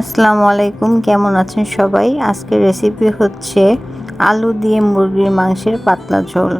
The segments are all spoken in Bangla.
আসসালামু আলাইকুম কেমন আছেন সবাই? আজকের রেসিপি হচ্ছে আলু দিয়ে মুরগির মাংসের পাতলা ঝোল।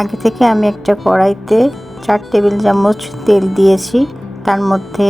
আগে থেকে আমি একটা কড়াইতে চার টেবিল চামচ তেল দিয়েছি। তার মধ্যে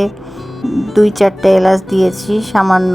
দুই চারটে এলাচ দিয়েছি। সামান্য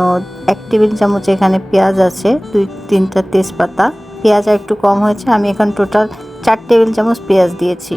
এক টেবিল চামচ এখানে পেঁয়াজ আছে, দুই তিনটা তেজপাতা। পেঁয়াজ একটু কম হয়েছে, আমি এখন টোটাল চার টেবিল চামচ পেঁয়াজ দিয়েছি।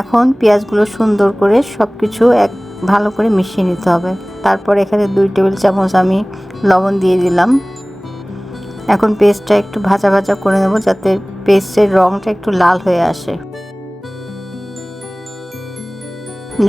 এখন পেঁয়াজগুলো সুন্দর করে সব কিছু এক ভালো করে মিশিয়ে নিতে হবে। তারপর এখানে দুই টেবিল চামচ আমি লবণ দিয়ে দিলাম। এখন পেস্টটা একটু ভাজা ভাজা করে নেব যাতে পেস্টের রঙটা একটু লাল হয়ে আসে।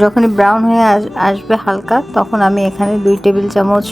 যখনই ব্রাউন হয়ে আসবে হালকা, তখন আমি এখানে দুই টেবিল চামচ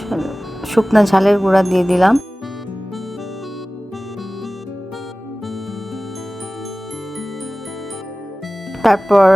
শুকনো ঝালের গুঁড়া দিয়ে দিলাম। তারপর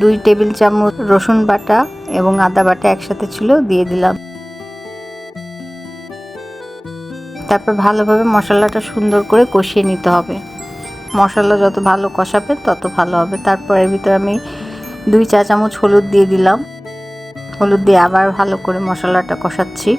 দুই টেবিল চামচ রসুন বাটা এবং আদা বাটা একসাথে ছিল, দিয়ে দিলাম। তারপর ভালোভাবে মশলাটা সুন্দর করে কষিয়ে নিতে হবে। মশলা যত ভালো কষাবে, তত ভালো হবে। তারপর এর ভিতরে আমি দুই চা চামচ হলুদ দিয়ে দিলাম। হলুদ দিয়ে আবার ভালো করে মশলাটা কষাচ্ছি।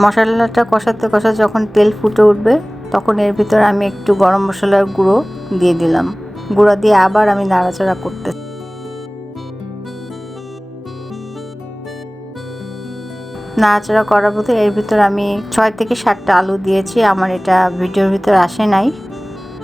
মশলাটা কষাতে কষাতে যখন তেল ফুটে উঠবে তখন এর ভিতরে আমি একটু গরম মশলার গুঁড়ো দিয়ে দিলাম। গুঁড়ো দিয়ে আবার আমি নাড়াচাড়া করতে নাড়াচাড়া করার মধ্যে এর ভিতরে আমি ছয় থেকে সাতটা আলু দিয়েছি। আমার এটা ভিডিওর ভিতরে আসে নাই।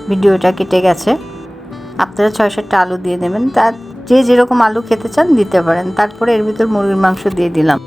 ভিডিওটা কেটে গেছে। আপনারা ছয় সাতটা আলু দিয়ে দেবেন। তার যে যেরকম আলু খেতে চান দিতে পারেন। তারপরে এর ভিতর মুরগির মাংস দিয়ে দিলাম।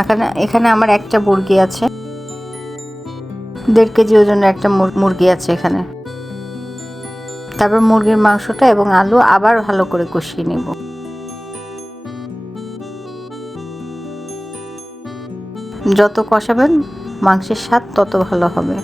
এখানে এখানে আমার একটা মুরগি আছে। দেড় কেজি ওজনের একটা মুরগি আছে এখানে। তারপর মুরগির মাংসটা এবং আলু আবার ভালো করে কষিয়ে নিব। যত কষাবেন, মাংসের স্বাদ তত ভালো হবে।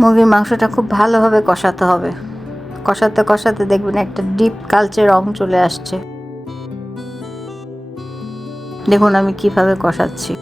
মুরগির মাংসটা খুব ভালোভাবে কষাতে হবে। কষাতে কষাতে দেখবেন একটা ডিপ কালচে রং চলে আসছে। দেখুন আমি কীভাবে কষাচ্ছি।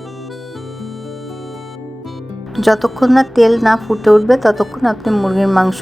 যতক্ষণ না তেল না ফুটে উঠবে, ততক্ষণ আপনি মুরগির মাংস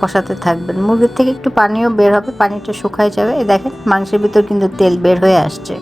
কষাতে থাকবেন। মুরগির থেকে একটু পানিও বের হবে, পানিটা শুকায় যাবে। এই দেখেন, মাংসের ভিতর কিন্তু তেল বের হয়ে আসছে।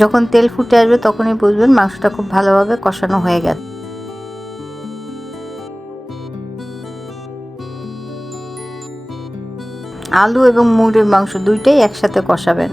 যখন তেল ফুটে আসবে, তখনই বুঝবেন মাংসটা খুব ভালোভাবে কষানো হয়ে গেছে। আলু এবং মুরগির মাংস দুইটাই একসাথে কষাবেন।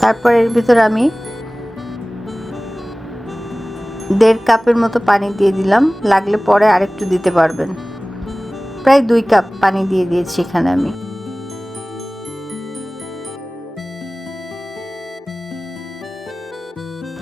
তারপর এর ভিতরে আমি দেড় কাপের মতো পানি দিয়ে দিলাম। লাগলে পরে আরেকটু দিতে পারবেন। প্রায় দুই কাপ পানি দিয়ে দিয়েছি এখানে আমি।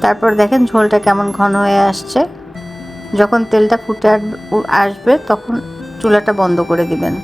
তারপর দেখেন ঝোলটা কেমন ঘন হয়ে আসছে। যখন তেলটা ফুটে আসবে তখন চুলাটা বন্ধ করে দিবেন।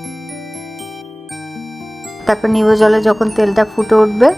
তারপর নিব জলে যখন তেলটা ফুটে উঠবে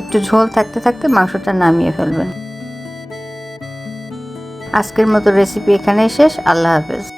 একটু ঝোল থাকতে থাকতে মাংসটা নামিয়ে ফেলবেন। আজকের মতো রেসিপি এখানেই শেষ। আল্লাহ হাফেজ।